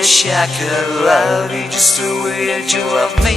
wish I could love you just the way that you love me.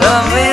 Love me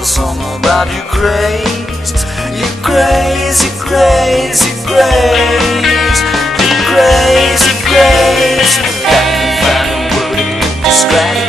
old song about you crazed, you crazy, crazy, crazy, you crazy, crazy. I can't find a word to describe.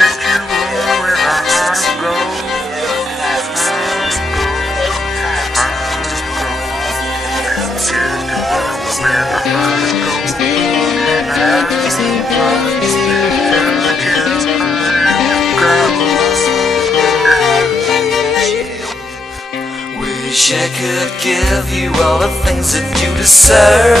Wish I could give you all the things that you deserve.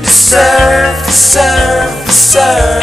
Deserve, deserve, deserve.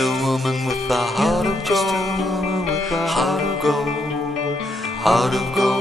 a woman with a heart of gold, heart of gold, heart of gold.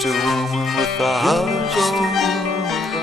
just a woman with a heart of gold,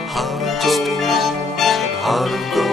heart of gold, heart of gold.